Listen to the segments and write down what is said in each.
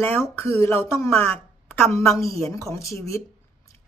แล้วคือเราต้องมากำบังเหียนของชีวิต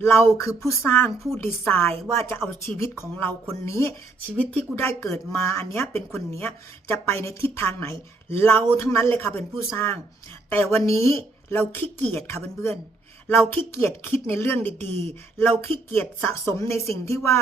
เราคือผู้สร้างผู้ดีไซน์ว่าจะเอาชีวิตของเราคนนี้ ชีวิตที่กูได้เกิดมาอันเนี้ยเป็นคนเนี้ยจะไปในทิศทางไหน เราทั้งนั้นเลยค่ะเป็นผู้สร้าง แต่วันนี้เราขี้เกียจค่ะเพื่อนๆเราขี้เกียจคิดในเรื่องดีๆ เราขี้เกียจสะสมในสิ่งที่ว่า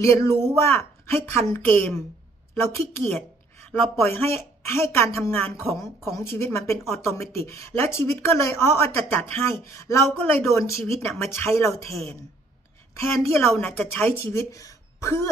เรียนรู้ว่าให้ทันเกม เราขี้เกียจเราปล่อยให้ ให้การทำงานของของชีวิตมันเป็นออโตเมติกแล้วชีวิตก็เลยอ้ออจะจัดให้ เราก็เลยโดนชีวิตเนี่ยมาใช้เราแทน แทนที่เราน่ะจะใช้ชีวิตเพื่อ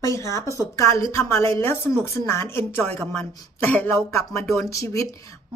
ไปหาประสบการณ์หรือทำอะไรแล้วสนุกสนานเอนจอยกับมัน แต่เรากลับมาโดนชีวิต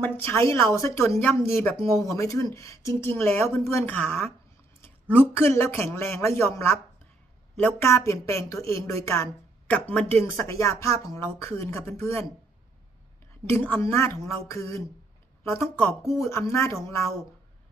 มันใช้เราซะจนย่ำยีแบบงงหัวไม่ทึ่น จริง ๆ แล้วเพื่อนๆขาลุกขึ้นแล้วแข็งแรงแล้วยอมรับ แล้วกล้าเปลี่ยนแปลงตัวเองโดยการกลับมาดึงศักยภาพของเราคืนค่ะเพื่อนๆ ดึงอำนาจของเราคืน เราต้องกอบกู้อำนาจของเรา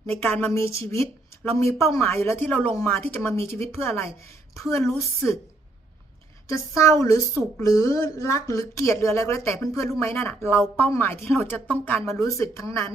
ในการมามีชีวิต เรามีเป้าหมายอยู่แล้วที่เราลงมาที่จะมามีชีวิตเพื่ออะไร เพื่อรู้สึก จะเศร้าหรือสุขหรือรักหรือเกลียดหรืออะไรก็แล้วแต่เพื่อนๆรู้ไหมนั่นน่ะเราเป้าหมายที่เราจะต้องการมารู้สึกทั้งนั้น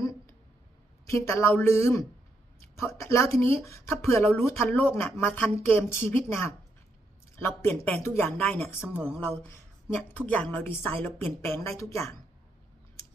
เพียงแต่เราลืม เพราะแล้วทีนี้ถ้าเผื่อเรารู้ทันโลกเนี่ยมาทันเกมชีวิตเนี่ยเราเปลี่ยนแปลงทุกอย่างได้เนี่ยสมองเราเนี่ยทุกอย่างเราดีไซน์เราเปลี่ยนแปลงได้ทุกอย่าง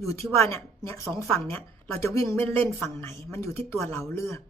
อยู่ที่ว่าเนี่ยเนี่ยสองฝั่งเนี่ยเราจะวิ่งเล่นฝั่งไหน มันอยู่ที่ตัวเราเลือก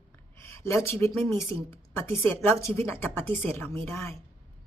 แล้วชีวิตไม่มีสิ่งปฏิเสธ แล้วชีวิตจะปฏิเสธเราไม่ได้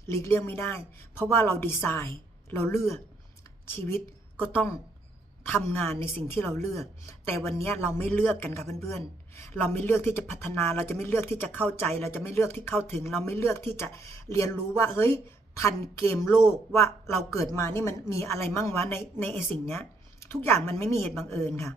หลีกเลี่ยงไม่ได้ เพราะว่าเราดีไซน์เราเลือก ชีวิตก็ต้องทำงานในสิ่งที่เราเลือก แต่วันนี้เราไม่เลือกกันค่ะเพื่อนๆ เราไม่เลือกที่จะพัฒนา เราจะไม่เลือกที่จะเข้าใจ เราจะไม่เลือกที่เข้าถึง เราไม่เลือกที่จะเรียนรู้ว่าเฮ้ยทันเกมโลกว่าเราเกิดมานี่มันมีอะไรมั่งวะในในไอสิ่งเนี้ย ทุกอย่างมันไม่มีเหตุบังเอิญค่ะ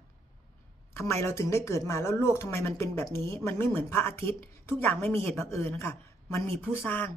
ทำไมเราถึงได้เกิดมาแล้วโลกทำไมมันเป็นแบบนี้ มันไม่เหมือนพระอาทิตย์ ทุกอย่างไม่มีเหตุบังเอิญนะคะมันมีผู้สร้าง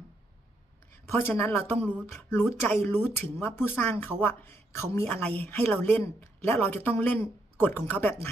เพราะฉะนั้นเราต้องรู้รู้ใจรู้ถึงว่าผู้สร้างเขาอะเขามีอะไรให้เราเล่น แล้วเราจะต้องเล่นกฎของเขาแบบไหน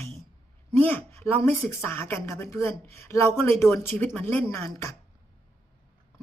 เนี่ยเราไม่ศึกษากันค่ะเพื่อนๆเราก็เลยโดนชีวิตมันเล่นนานกัด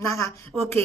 นะคะโอเค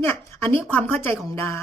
เนี่ยอันนี้ความเข้าใจของดา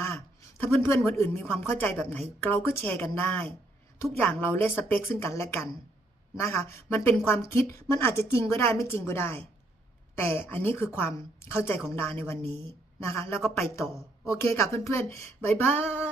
ถ้าเพื่อนๆคนอื่นมีความเข้าใจแบบไหน เราก็แชร์กันได้ ทุกอย่างเราเลสสเปคซึ่งกันและกันนะคะ มันเป็นความคิดมันอาจจะจริงก็ได้ไม่จริงก็ได้ แต่อันนี้คือความเข้าใจของดาในวันนี้นะคะ แล้วก็ไปต่อ โอเคค่ะเพื่อนๆบายบาย